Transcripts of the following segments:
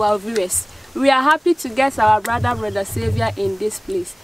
our viewers, we are happy to get our brother, Brother Savior in this place.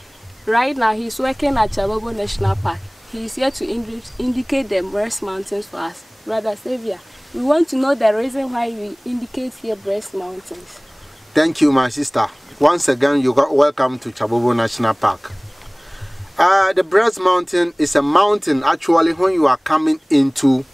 Right now, he's working at Kyabobo National Park. He is here to indi indicate the Breast Mountains for us. Brother Savior, we want to know the reason why we indicate here Breast Mountains. Thank you, my sister. Once again, you got welcome to Kyabobo National Park. Uh, the Breast Mountain is a mountain actually when you are coming into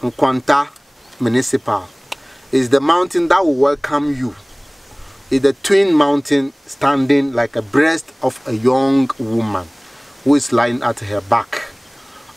Nkwanta Municipal. It's the mountain that will welcome you. It's the twin mountain standing like a breast of a young woman who is lying at her back.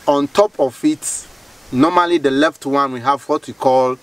On top of it, normally the left one we have what we call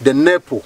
the nipple.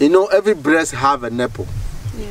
You know, every breast have a nipple. Yeah.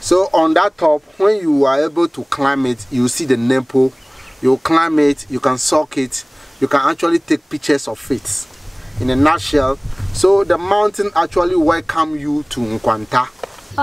So on that top, when you are able to climb it, you see the nipple, you climb it, you can suck it, you can actually take pictures of it. In a nutshell, so the mountain actually welcome you to Nkwanta.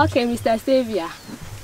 Okay, Mr. Savior.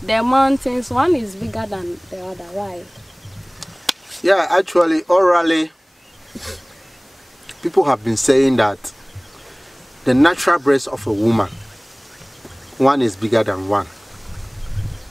the mountains, one is bigger than the other. Why? Yeah, actually, orally, people have been saying that the natural breast of a woman, one is bigger than one.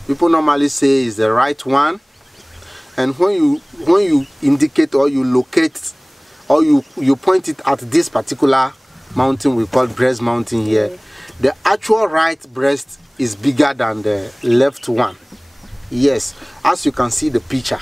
People normally say is the right one, and when you when you indicate or you locate or you you point it at this particular mountain we call breast mountain here, the actual right breast is bigger than the left one. Yes, as you can see the picture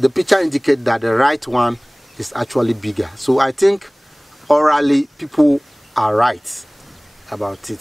the picture indicates that the right one is actually bigger. So I think orally people are right about it.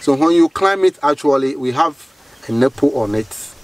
So when you climb it, actually we have a nipple on it.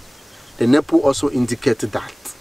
The nipple also indicates that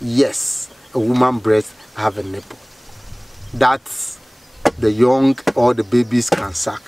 yes, a woman breast have a nipple. That the young or the babies can suck.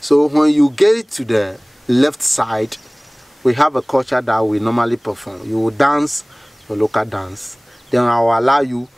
So when you get to the left side, we have a culture that we normally perform. You will dance your local dance. Then I will allow you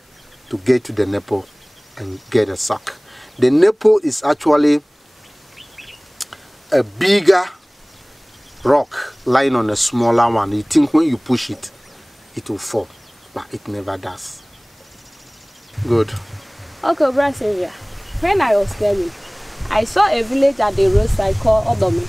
to get to the nipple and get a suck. The nipple is actually a bigger rock lying on a smaller one. You think when you push it, it will fall, but it never does. Good. Okay, Xavier, when I was coming, I saw a village at the roadside called Odomi.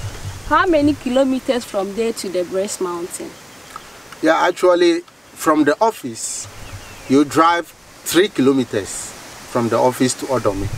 How many kilometers from there to the Breast Mountain? Yeah, actually, from the office, you drive three kilometers from the office to Odomi.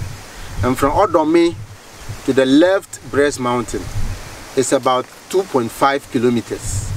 And from Odomi to the left Breast Mountain is about 2.5 kilometers.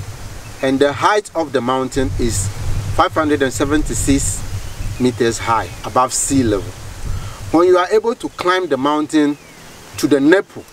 And the height of the mountain is 576 meters high above sea level. When you are able to climb the mountain to the Nepu,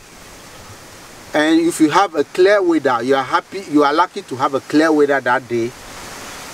and if you have a clear weather, you are happy, you are lucky to have a clear weather that day,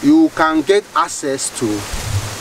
you can get access to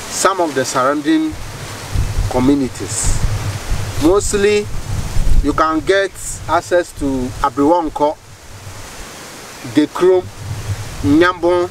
some of the surrounding communities. Mostly, you can get access to Abriwonko, Dekrom, Nyambon,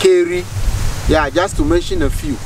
Keri, yeah, just to mention a few.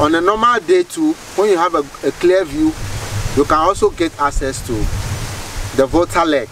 On a normal day too, when you have a, a clear view, you can also get access to the Volta Lake